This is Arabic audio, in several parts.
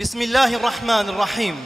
بسم الله الرحمن الرحيم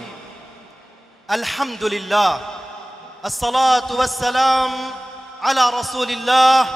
الحمد لله الصلاة والسلام على رسول الله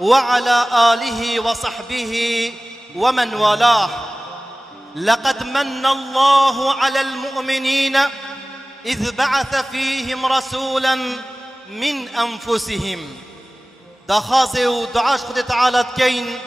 وعلى آله وصحبه ومن والاه لقد من الله على المؤمنين إذ بعث فيهم رسولا من أنفسهم دخازي ودعاش خد تعالى تكين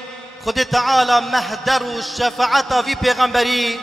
خد تعالى مهدر الشفاعة في پیغمبری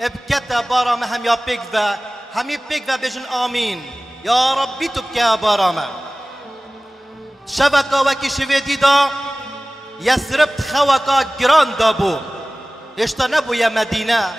ابكتا بارا هم يا بيكفا همي بيكفا بجن آمين. يا ربي تبكى بارا ما شبكة وكي شويدي دا يسرب تخوكا جران دابو. إشتا نبو يا مدينة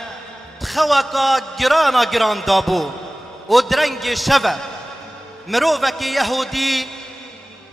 تخوكا جرانا جران دابو. ودرنج شبه مروفك يهودي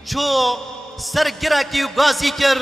شو سرگرکی و گازی کر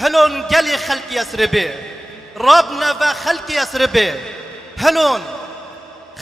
هلون گلی خلقی اسربه راب نوا خلقی اسربه هلون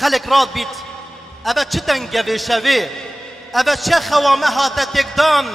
خلق راد بیت اوه چه دنگوه شوه اوه چه خوامه هاته تکدان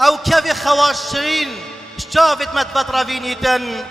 أو کوی خواشرین شاوت مدبت روینیتن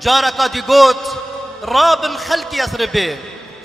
جارکا دی گوت. رابن خلقی اسربه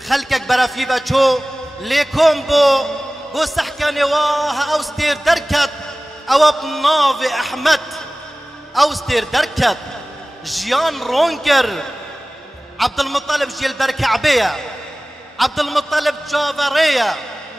خلقك برافي بچو ليكم بو. گو سحكاني واه أو ستير دركت أو بناف احمد. أو ستير دركت جيان رونكر عبد المطلب جيل بركعبية عبد المطلب جافرية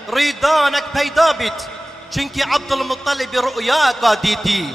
ريدانك بيدابت چنكي عبد المطلب رؤياك ديتي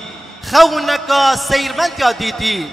خونك سيرمنت ديتي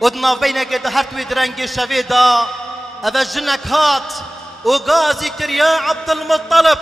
ودنا بينك دهرت ودرنج شفيدا أبا جنك هات وغازي كريا عبد المطلب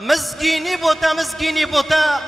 مزگینی بوتا مزگینی بوتا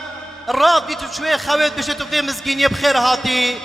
راد بیتو شوی خوید بشه تو مزگینی بخیر هاتی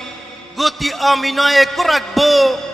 گوتی آمینای بو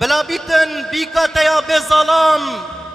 بلا بیتن بیکا تیا بظلام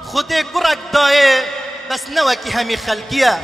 خود کرک دایه بس نوکی همی خلقیه.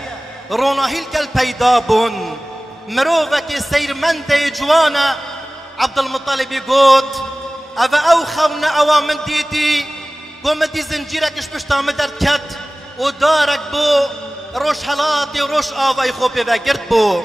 روناهیل کل پیدا بون. مروفك سير من جوانا. عبد المطلب يقول أفا أو خونا أوا من ديتي قوم دي زنجيرك اش بشتا مدرد كت ودارك بو. روش حلاتي وروش آواي خو بيبقرد بو.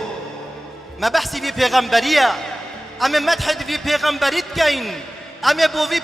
ما بحثي في پیغمبرية أما مدحد في پیغمبريت كين أما بو في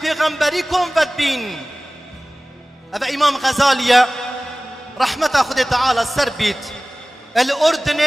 كون فد بين أفا إمام غزالية رحمة خد تعالى الأردن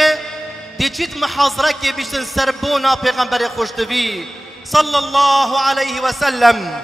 دي جيت محاضرك بيشن سربونا پیغمبر خوشتوي صلى الله عليه وسلم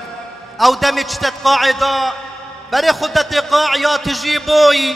أو دمي جتت قاعدة. بري خدت قاعية تجيبوي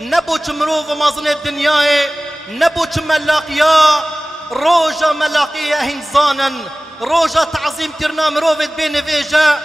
نبو مروف مازن الدنيا نبو ملاقيا روجا ملاقيا هنزانا روجا تعظيم كرنا مروفت بين فيجا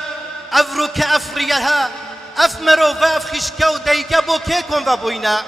أفرو كافريها أف مروفا أف خشكا وديكا بو كيكم فابوينا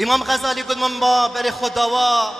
إمام غزالي قد من بري خداوا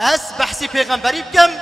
أس بحثي پیغمبري بكم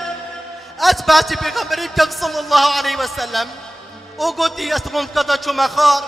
أس بحثي پیغمبري بكم صلى الله عليه وسلم. وقلتي استمون كذا شو مخار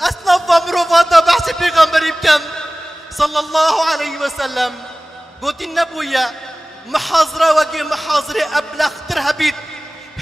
اسنفا مروفاتا بحثي پیغمبري بكم صلى الله عليه وسلم. قلت النبوية محاضرة وقي محاضرة أبلغ ترهبيت.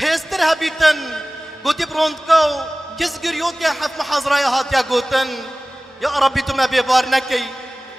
هيس ترهبيتن قلت بروندكو كزقر يوكي حف محاضرة هات يا قوتن يا ربي تما بيبار نكي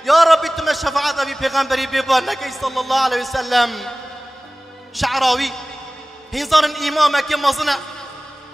يا ربي تما شفاعة في بيغمبري بيبار نكي صلى الله عليه وسلم. شعراوي هنزار إمامك مزنع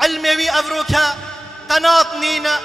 علمي أفروكا قناط نينا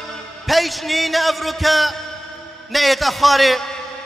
بيش نينا أفروكا نەیێت ئەخوارێ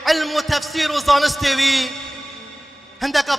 علم و تەفسیر و زانستێوی هەندێکا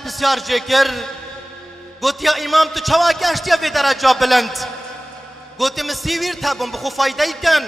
جێکرد گوتیا ئیمام تو چاوا گەشتیە بێ دەرەجا بلند؟ گوتی من سیویر تابم بخو فایدەی کەن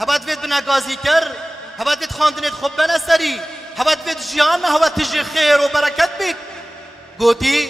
هەبات بێت بنەگازی کرد هەبات بێت خواندنێت خۆ بەنە سەری هەبات بێت ژیان هەوە تژی خێر و بەرەکەت بیت گوتی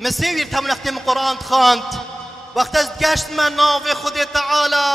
من سیویر تام نەختێم قورآن خواند. وەختەس گەشتمە ناوێ خودێ تەعالا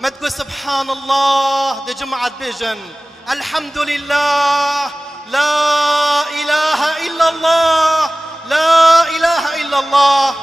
ما تقول سبحان الله دي جمعة بيجن الحمد لله لا إله إلا الله. لا إله إلا الله.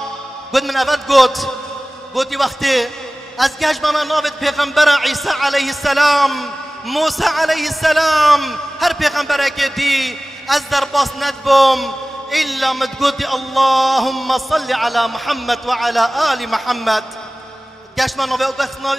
قد من أبد قد قد وقتي. از گشت ما نافت پیغمبر عیسی علیه السلام. موسی علیه السلام. هر پیغمبر که دی از در باس ندبم إلا متقولي اللهم صل على محمد وعلى آل محمد. گشت من نوی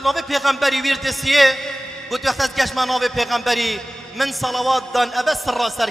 نوی پیغمبری ویردسیه گوت وقت از گشت من نوی پیغمبری. من صلوات دان أبا سر سر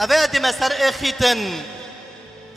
أبا دم سر إخيتن.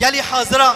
قالي حاضرة.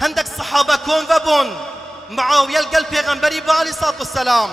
هندك صحابة كون فبون معاویه الگل پیغمبری با علی صلات السلام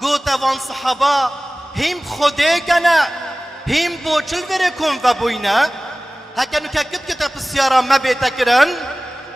گوت وان صحابة. هم خوده گنه هم بوچل وره کن و بوینه هکنو که کت کت پسیارا ما بیتا کرن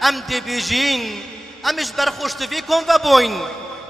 أم دی بیجین امش برخوشتوی کن و بوین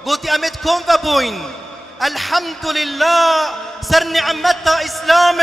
گوتی امت کن و بوین الحمد لله. سر نعمتا اسلام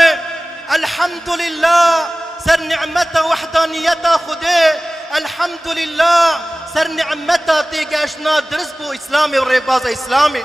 الحمد لله سر نعمتا وحدانيتا خده الحمد لله سر نعمتا تيگاشنا درس بو إسلامي و ريباز إسلامي.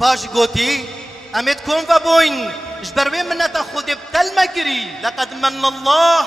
باش قوتي امد كون فبوين جبروين منتا خده بتل مكري لقد من الله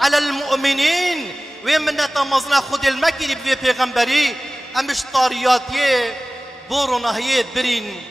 على المؤمنين. وين منتا مزنا خد المكري بفي پیغمبري. أمش طارياتي بورو نهيت برين.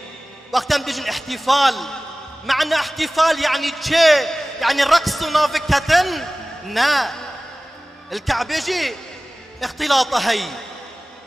وقتا بيجن احتفال. معنى احتفال يعني تشي يعني رقص نافكة نا. الكعبة اختلاطة هي.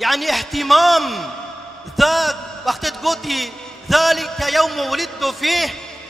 يعني اهتمام ذات وقت تقولي ذلك يوم ولدت فيه.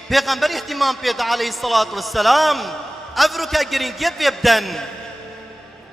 پیغمبر اهتمام بيد عليه الصلاة والسلام. أفرك جرين جيب يبدن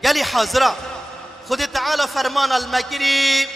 قالي حاضرة خذ تعالى فرمان المكري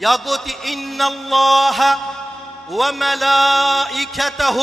يا قوتي إن الله وملائكته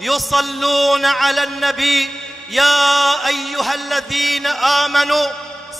يصلون على النبي يا أيها الذين آمنوا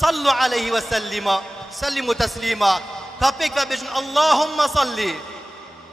صلوا عليه وسلموا سلموا تسليما. فبيك فبجن اللهم صل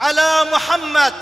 على محمد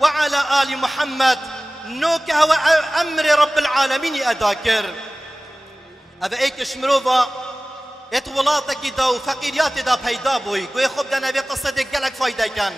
وعلى آل محمد. نوك هو أمر رب العالمين أذاكر. هذا إيك شمروفا إت ولاتك دا وفقيريات دا پیدا بوي. گوي خب دا نبي قصة دي فايدة كان.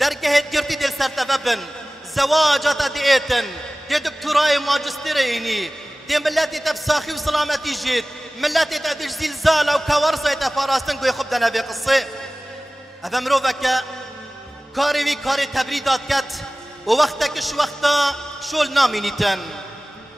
درگه گرتی دل سرتفبن زواجات ديتن دي دكتوراي ماجستيريني. دي ملاتي تفساخي وسلامتي جيت. ملاتي تدش زلزال أو كوارثه تفاراستن قوي خب دا نبي قصة هذا مروفك كاري وي كاري تبريدات كت. ووقتك شو وقتا شول نامينيتن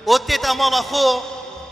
وتيت مال خو.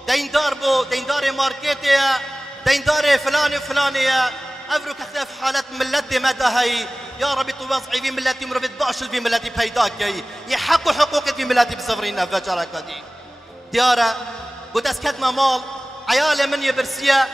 ديندار بو. ديندار ماركتيا ديندار فلان فلانية أفرو كختف حالات ملتي مدى هاي. يا ربي توضعي في ملتي مرفت باشل في ملتي بيداك يحقوا حقوقي في ملتي بسفرين افجارك دي. ديارة قد أسكت مال. عيال من يبرسيا.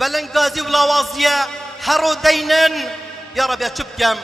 بلنقازي ولاوازيا هرو دينن. يا ربي اشبكم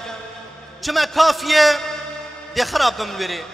شما كافية؟ دي خراب بموري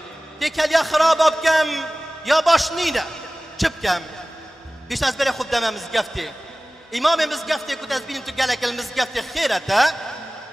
دي كل يا خراب بكم يا باش نينا شبكم بیش از بره خود دم مزگفته امام مزگفته کود از بینیم تو گلک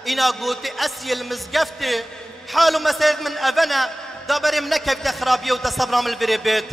اینا گوتی اسی المزگفته حالو مسيرت من أبنا دابر منك في خرابية وتصبر من البري بيت.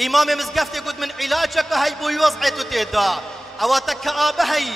إمام مزقفتي قلت من علاجك هاي بو يوصعتو تيدا. أو تكآب هاي.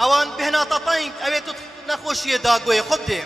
أوان بهنا تطينك. أبيتو نخوش يدا قوي خبتي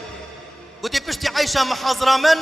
قلت بشتي عايشة محاضرة من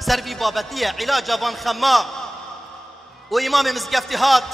سربي بابتية. علاج فان خما. وإمام مزقفتي هات.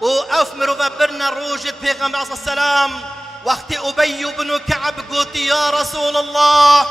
وأف مروفا برنا روجة بيغمبر عليه السلام وقت أبي بن كعب قلت يا رسول الله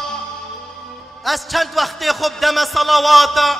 چند وقت خوب دم صلواتا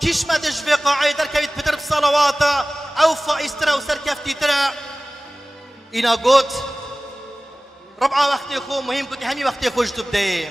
کیش مدش في قاعدة کوید پتر صلواتا أو فائسترا و سرکفتی ترا اینا گوت ربع وقت خو مهم قلت همي وقت خوش تبدأ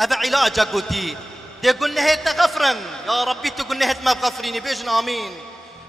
هذا علاجه قلتي دي قلنا هي تغفرن يا ربي تقول هيت ما بغفريني بيجن امين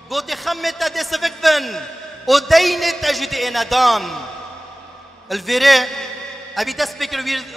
قلت خمت دي سفك بن. ودين تجد انادان الفيري. أبي تسبك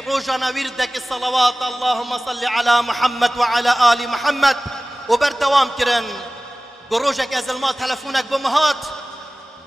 روجانا ويردك الصلوات. اللهم صل على محمد وعلى آل محمد. وبر دوام كرن. قروجك أزل ما تلفونك بمهات.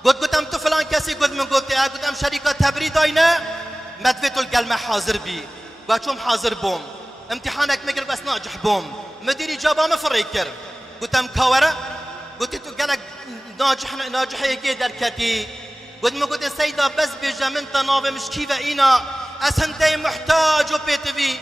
قلت قلت أم فلان كسي قلت من قلت قلت أم شركة تبريد أين مدفتو القلمة حاضر بي. قلت حاضر بوم. امتحانك مقر بس ناجح بوم مديري جابا مفريكر قلت أم كاورة قلت تو قالك ناجح ناجح يجي دركتي قلت ما قلت سيدة بس بيجا من تناوي مش كيف إينا. أسنتي محتاج وبيتفي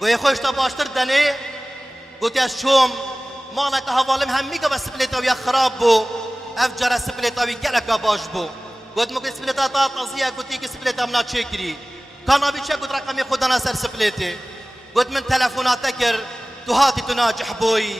ويا خوش تباشتر دني قلت يا شوم مالك هوالم هميك بس بليتا ويا خراب بو. أفجر سبليتا ويقلك باش بو. قلت قلت سبليتا تا تزيا قلت يك سبليتا منا تشكري كان أبي شا قلت رقمي خدنا سر سبليتي. قلت من تلفوناتك تو هاتي تناجح بوي.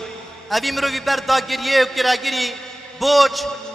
أبي مروي بردا قرية وكراقري بوج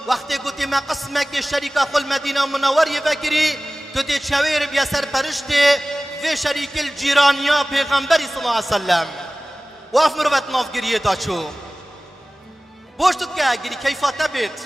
وقتی گوتی ما قسمك شركة خل مدينة منور يفكري تو دي شوير بيا سر پرشتي في شريك الجيرانيا پیغمبري صلى الله عليه وسلم. واف مروت ناف گريه دا چو. بوش تتكا گري كيف تبت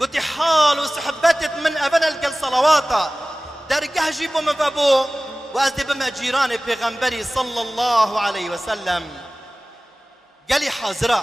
قلت حال وصحبتت من أبن القل صلواتا. درگه جی بو مبابو و از دی بم جیران پیغمبری صلی الله علیه وسلم. گلی حاضره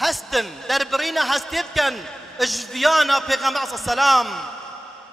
هستن در برین هستید کن. اجویانا پیغمبر صلی السلام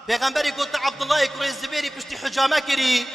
پیغمبری گوت عبدالله کوری زبیری پشتی حجامه کری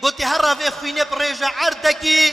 گوتی هر رفی خوینه بریجه عردکی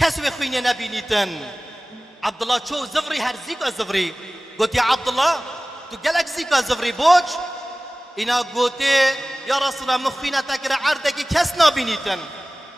کس وی خوینه نبینیتن عبدالله چو زفری هر زیگا زفری گوتی عبدالله تو گلک زیگا زفری بوچ اینا گوتی یا رسول الله مخینه تکر عردکی کس نبینیتن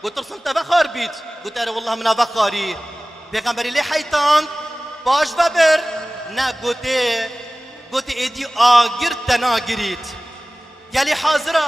گوت رسول تبخار بیت گوتی اره والله منا بخاری پیغمبری لی حیتان باش ببر نه گوتی گوتی ایدی آگیر تناگیریت. یلی حاضره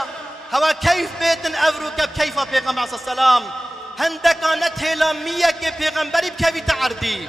هوا كيف بيتن افرو كيف صلى الله عليه وسلم؟ هندك نتهلا مية كي پیغمبري بكوي تعردي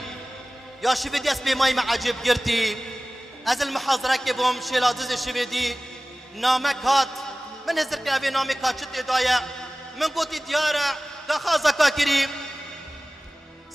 يا شبدي اس بماي معجب قرتي از المحاضرة كي بوم شيلا دز شبدي نامك هات من هزر كافي نامك هات شت ادايا من قوتي ديارة دخازة كاكري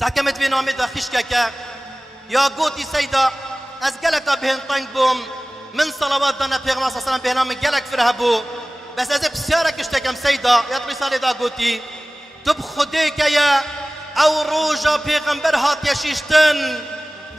ساكمت في نامي دخش كاكا يا قوتي سيدا از قلقا بهن طنق بوم. من صلوات دانا پیغمبر صلى الله عليه وسلم بهنا من قلق فرهبو بس از بسیارك اشتكم سيدا يا رسالة دا قوتي تب خديك يا أو روجا پیغمبر هات يشيشتن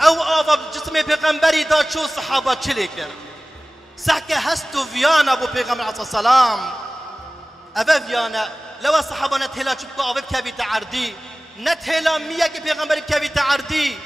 أو آوا جسم پیغمبری دا چو صحابه چلی کرد. سحكة هستو فيانا ابو پیغمبر عليه السلام. افا فيانا لو صحابه نتهلا چبكو آوا بكبي تعردي نتهلا مية كي پیغمبر بكبي تعردي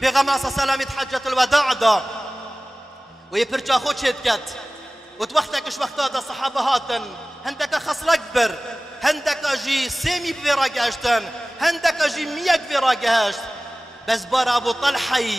پیغمبر عليه السلام حجة الوداع دا. ويبرجا خو چيت كت وتوقتكش وقتا دا صحابه هاتن هندك خصل اكبر هندك أجي سيمي بفراقاشتن هندك أجي ميك بفراقاشت بس بار ابو طلحي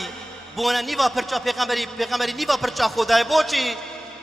بونا نيفا پرچا پیغمبری پیغمبری نيفا پرچا خدای بوچی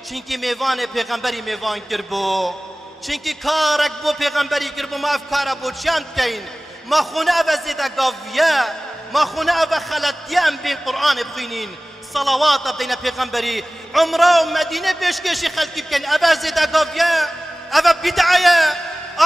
چونکی میوان پیغمبری میوان کربو چونکی کارک بو پیغمبری کربو ما افکار بو چند کین ما خونه أو زیده گاویه ما خونه أو خلطیه ام بین قرآن بخینین صلوات بدينا پیغمبري عمره ومدينه بيشكشي خلقي بكن ابا زيدا قافيا ابا بدعيا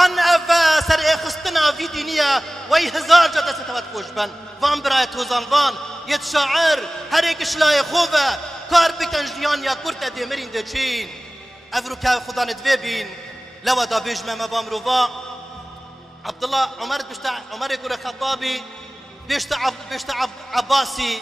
آن ابا سر خستنا في دينيا وي هزار جدا ستوات كوشبن وان برايت هزان وان. يتشاعر هر ایک شلای خوبه. کار بکن جیان یا کرت دیمرین ده چین. افرو که خدا ندوی بین لو دا بیج ما بام روا عبد الله عمر بشتا عمر يقول خطابي بيشتا عب بيشتا عب عباسي.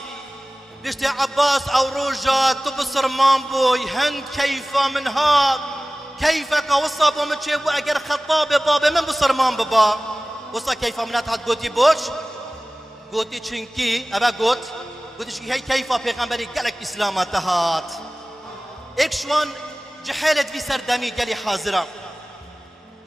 بيشتا عباس أو روجا تبصر مامبوي هند كيف من هاد؟ كيفك وصى بومتشي وأجر خطابي بابا من بصر مام بابا؟ وصى كيف من هاد؟ قوتي بوش؟ قوتي چنكي؟ أبا قوت؟ قوتي چنكي. هي كيف پیغمبري قالك اسلام تهات اكشوان جحيلت في سردمي قالي حاضره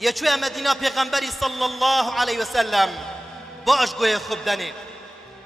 يچوي مدينه پیغمبري صلى الله عليه وسلم باش گوی خوب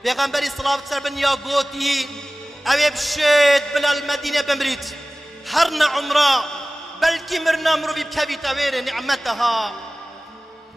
دنی پیغمبری صلاة سر بن یا گوتی اوی بشید بلا المدینه بمرید. هر عمره بلکی مرنا مرو بی بکوی تاویر نعمتها.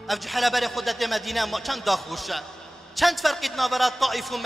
اف جحلا بری خودت مدینه ما چند داخوشه چند فرقیت ناورات طائف و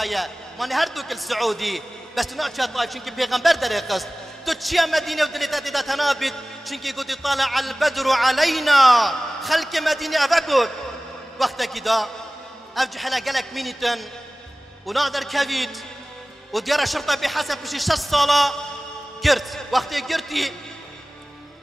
هيا ماني هر دوك السعودي بس تناك طائف چونك پیغمبر در قصد تو چيا مدينة ودلتا دا تنابت چونك قلت طلع البدر علينا خلق مدينة أفقد وقتا كده أفجح لها قالك مينيتن ونادر كبيت وديار شرطة بحسب بشي شش صلاة. قرت وقت قرتي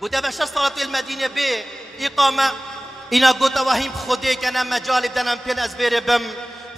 أبا شش صلاة المدينة بي إقامة. إنا قلت وهيم خديك أنا مجالي بدنا بين أزبير بم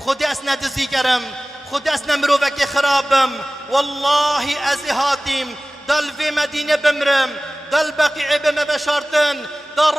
خدي أسنا تزيكرم خدي أسنا مروفك خرابم. والله أزي هاتم دل في مدينة بمرم دل بقي بما بشارتن. دل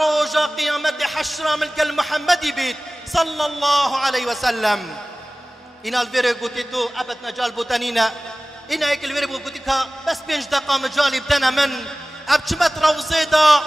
قيامة حشرة من قل صلى الله عليه وسلم إن الفيري قلت تو أبت نجال بوتانينا إن هيك الفيري قلت بس بينج دقا مجالي بدنا من أبشمت روزيدا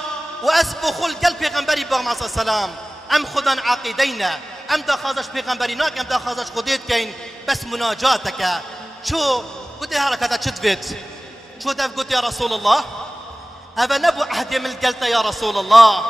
وأسبخ قلب پیغمبری با ما سلام ام خدا عقیدینا ام دا خازش پیغمبری ناک ام دا خازش خودیت کین بس مناجاتك شو قلت حركة شتفت شو دف قلت يا رسول الله أبا نبو عهدي من قلت يا رسول الله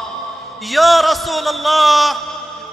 يا رسول الله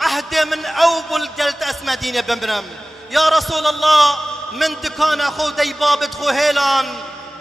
عهدي من أوبل قلت أسمى ديني بمبرم. يا رسول الله من دكان أخو دي بابت خو هيلان.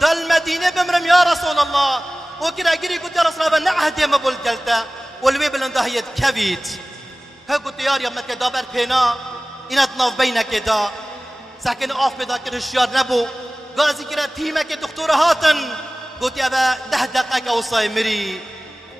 دل مدينة بمرم يا رسول الله. وكذا قري قلت يا رسول الله نعهدي ما بول قلت والويب لنده هي كبيت. ها قلت يا ريم كدا بر بينا إنا تناف بينا كدا ساكن اوف بدا كده الشيار نبو. غازي كده تيمك دكتور هاتن. قلت يا با ده دقيقة وصاي مري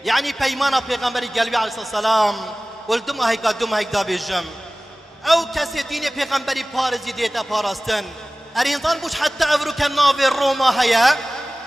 يعني پیمانا پیغمبری قلبی علیه السلام ولدم هیکا دم هیک دابیجم أو کسی دین پیغمبری پارزی دیتا پاراستن. ارینزان بوش حتی افرو که ناوی روما هیا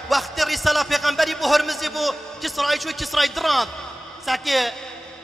وقت رساله پیغمبری بو هرمزی بو کسرای شو کسرای دران ساکی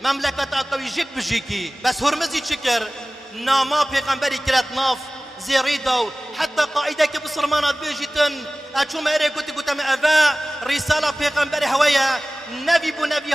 مملکت اقوی جک بجیکی بس هرمزی چکر ناما پیغمبری کرد ناف زيري دو حتى قائدة بسرمانات بيجيتن أشو ما إري قلت قلت أفا رسالة پیغمبر هوايا نبي بو نبي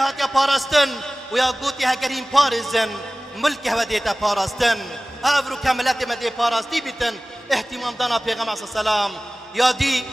ويا قلت هكرين بارزن ملك هوا ديتا باراستن أفرو كاملات ما دي باراستی بیتن احتمام دانا پیغمبر عليه وسلم. يا دي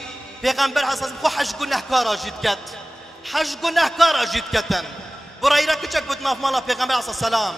پیغمبر حساس بخو حج گناه کارا جید کت. حج گناه کارا جید کتن. برای را کچک بود ناف مالا پیغمبر عليه وسلم.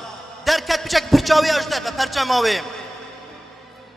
در کت بچک پرچاوی اجدر و پرچماوی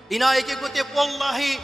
اینا یکی گوتی والله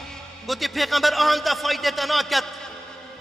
گوتی پیغمبر آهنده فایده تناکت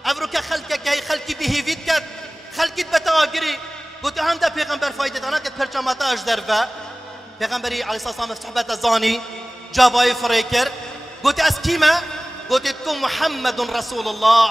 افرو که خلک که خلکی بهیوید بتاگری گوتی آهنده پیغمبر فایده تناکت پرچماتا اجدر و پیغمبری علیه السلام صحبت زانی جابای فریکر گوتی از کیمه؟ گوتی تو محمد رسول الله.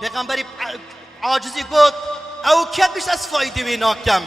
پیغمبری عاجزی گوت أو کت بیش از فایده وی ناکم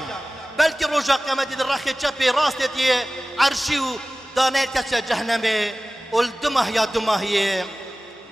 بلکه روژا قیامتی در رخی چپی راستتی عرشی و دانيت كاتشا جهنمي والدمه يا دمه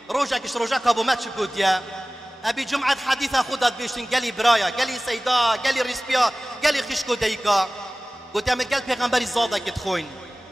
روجا كش روجا كابو ماتش يا أبي جمعة حديثة خدت بيشتن قالي برايا قالي سيدا قالي ريسبيا قالي خشكو ديكا قلت يا قال بيغمبري زادك تخوين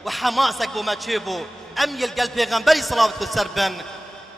وحماسك بو ماتشيبو أم يلقى بيغمبري صلاة السربن.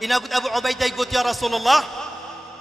إنا قلت أبو عبيدة قلت يا رسول الله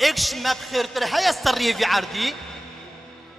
إيش ما بخير ترى؟ هيا السرية في عردي.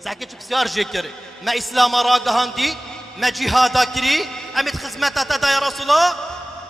زعكي شو بسيار جيكر ما إسلام راقهاندي ما جهادا كري. امت خزمتا تدا يا رسول الله.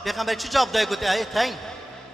پیغمبر چی جواب دای گوتی ای تاین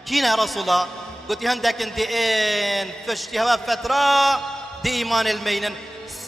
کین يا رسول الله؟ گوتی هندك انت ان فشتي هوا فترة. دي ايمان المينن.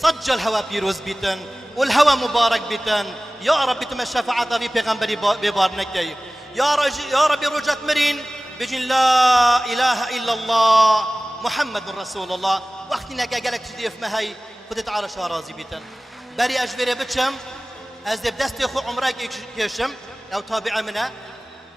صج الهوا بيروز بيتن. والهوا مبارك بيتن. يا رب تم الشفاعة في پیغمبري ببارنكي يا رج يا رب رجت مرين بجن لا إله إلا الله. محمد رسول الله. وقتنا قالك تديف مهي خذ تعالى شارازي بيتن. بري اجبري بتشم از دست خو عمره کشم أو تابع منه.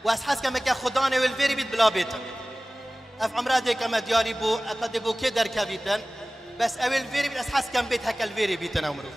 و از حس نویل ویری بید بلا بیتن أف عمره دی کمه دیاری بو اقد بو که در کویتن بس ویری بید از حس کم بیت هکل ویری بیتن عمرو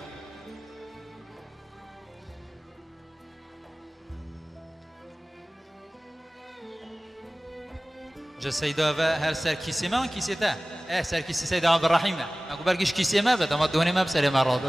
سيدا و هر سر کیسی ما کیسی تا. آه سر کیسی سيدا عبد الرحیم نه. اگه برگیش کیسی ما بده ما دونی ما بسر ما را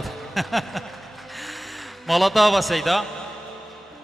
مالا و سیدا.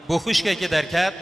بو خوشکه که درکت.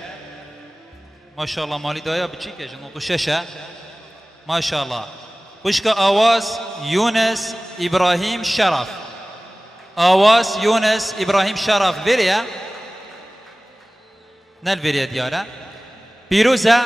ماشاءالله مالی دایا بچی که جنو تو ششه ماشاءالله. خوشک آواز یونس ابراهیم شرف. آواز یونس ابراهیم شرف بریا نل بریا دیاره پیروزه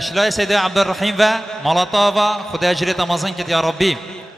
شلای سیده عبدالرحیم و مالا و خدا اجری تمازن یا ربی